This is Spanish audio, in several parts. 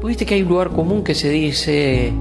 Vos Viste que hay un lugar común que se dice,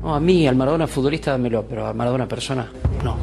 no, a mí, al Maradona futbolista dámelo, pero al Maradona persona, no.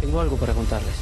Tengo algo para contarles.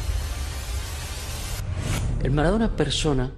El Maradona persona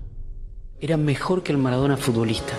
era mejor que el Maradona futbolista.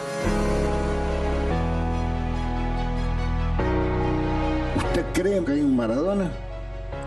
¿Usted cree que hay un Maradona?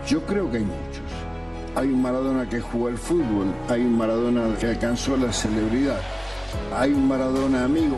Yo creo que hay muchos. Hay un Maradona que jugó al fútbol, hay un Maradona que alcanzó la celebridad, hay un Maradona amigo,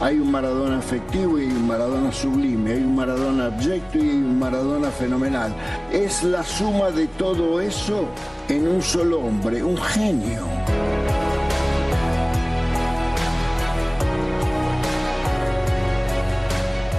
hay un Maradona afectivo y hay un Maradona sublime, hay un Maradona abyecto y hay un Maradona fenomenal. Es la suma de todo eso en un solo hombre, un genio.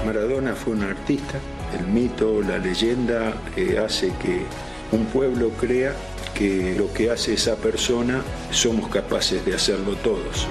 Maradona fue un artista, el mito, la leyenda eh, hace que un pueblo crea que lo que hace esa persona somos capaces de hacerlo todos.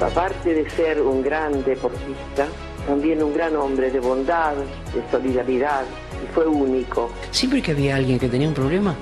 Aparte de ser un gran deportista, también un gran hombre de bondad, de solidaridad, y fue único. Siempre que había alguien que tenía un problema,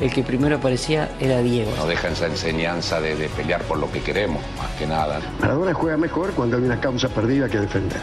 el que primero aparecía era Diego. Nos deja esa enseñanza de, de pelear por lo que queremos, más que nada. Maradona juega mejor cuando hay una causa perdida que defender.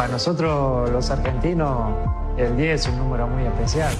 Para nosotros los argentinos, el 10 es un número muy especial.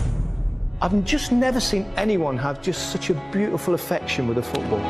I've just never seen anyone have just such a beautiful affection with the football.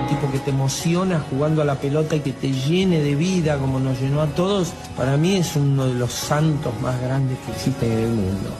Un tipo que te emociona jugando a la pelota y que te llene de vida como nos llenó a todos, para mí es uno de los santos más grandes que existen en el mundo.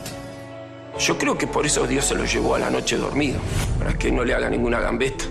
Yo creo que por eso Dios se lo llevó a la noche dormido, para que no le haga ninguna gambeta.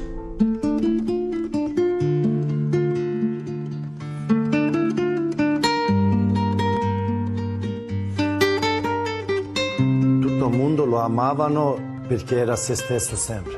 Il mondo lo amavano perché era se stesso sempre.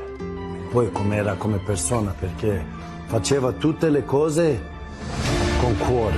Poi come era come persona, perché faceva tutte le cose con cuore.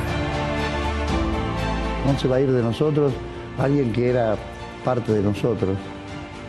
No se va a ir de nosotros alguien que era parte de nosotros,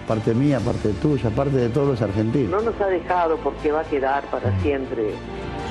parte mía, parte tuya, parte de todos los argentinos. No nos ha dejado porque va a quedar para siempre.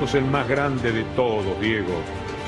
Sos el más grande de todos, Diego.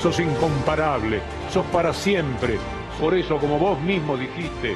Sos incomparable, sos para siempre. Por eso, como vos mismo dijiste,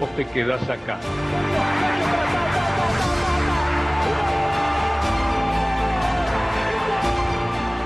vos te quedás acá.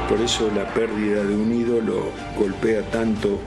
Por eso la pérdida de un ídolo golpea tanto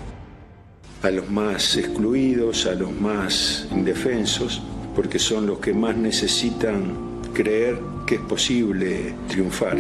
a los más excluidos, a los más indefensos, porque son los que más necesitan creer que es posible triunfar.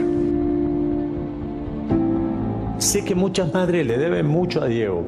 Sé que muchas madres le deben mucho a Diego.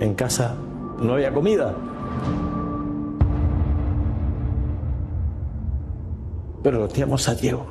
En casa no había comida. Pero lo teníamos a Diego.